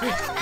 哎